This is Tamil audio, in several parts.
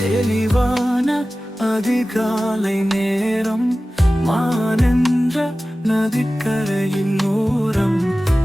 தெளிவான அதிகாலை நேரம் மானென்ற நதிக்கரையின் ஓரம்.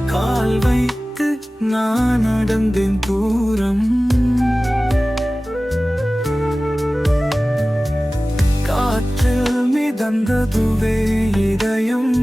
கால் வைத்து நான் நடந்தேன் மிதந்ததுவே இதயம்.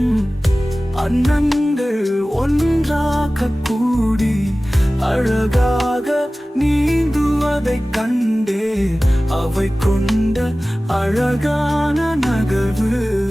அன்னங்கள் ஒன்றாக கூடி அழகாக நீந்துவதை கண்டே. அவை கொண்ட அழகான நகர்வு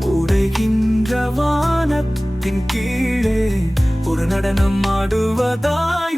உடைகின்ற வானத்தின் கீழே. ஒரு நடனம் ஆடுவதாய்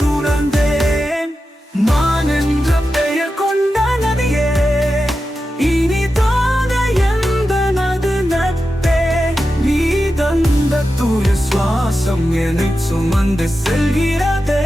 சுமந்து செல்கிறதே.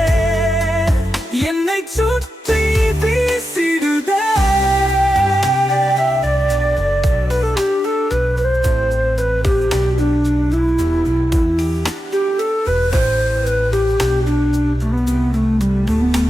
என்னை சுற்றி வீசிடுதே.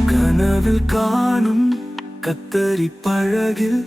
கனவில் காணும் கத்தரி பழகில்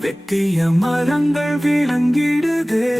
வெட்டிய மரங்கள் விளங்கிடுதே.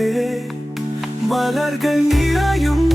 மலர்கள் நிறையும்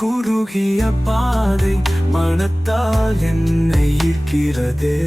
குறுகிய பாதை மனத்தால் என்னை ஈர்க்கிறதே.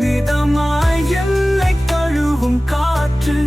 நிதமாய் என்னை கழுவும் காற்று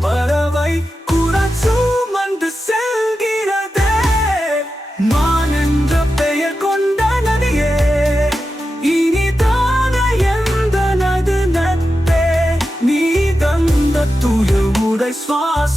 பறவை குரல் சுமந்து செல்கிறதே. மான் என்ற பெயர் கொண்ட நதியே இனிதான எந்த நது நட்பே. நீ தந்த தூய உடை சுவாசம்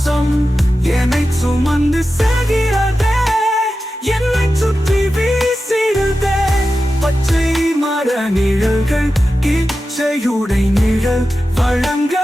மர நிழல்கள் இச்சையுடை நிழல். வழங்க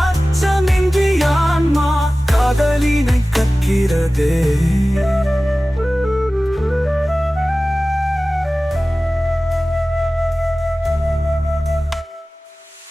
அச்சமின்றி ஆன்மா காதலினை கற்கிறதே.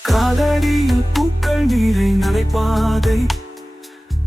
காதடியில் பூக்கள் நீரை நடைபாதை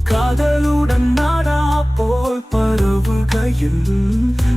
காதலுடன் நாடா போல் பரவுகையில்.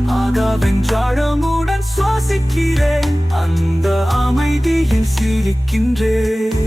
ஆகாவென்றாழமோ சுவாசிக்கிறேன் அந்த அமைதியில் சிரிக்கின்றேன்.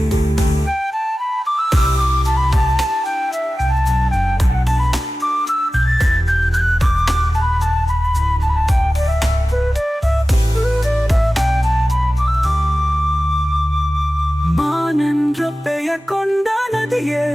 பெயர் கொண்ட நதியே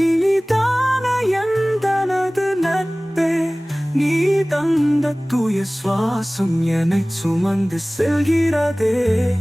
இனிதான என் தந்த தூய சுவாசம் என்னை சுமந்து செல்கிறதே.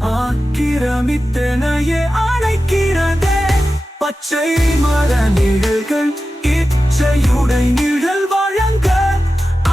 ஆக்கிரமித்தனையே அழைக்கிறதே பச்சை மர நிழல்கள் இச்சையுடை நிழல் வழங்க.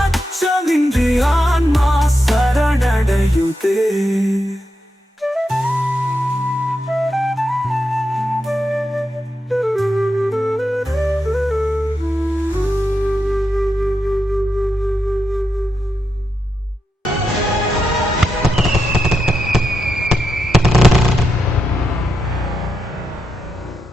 அச்சமின்றி ஆன்மா சரணடையுதே.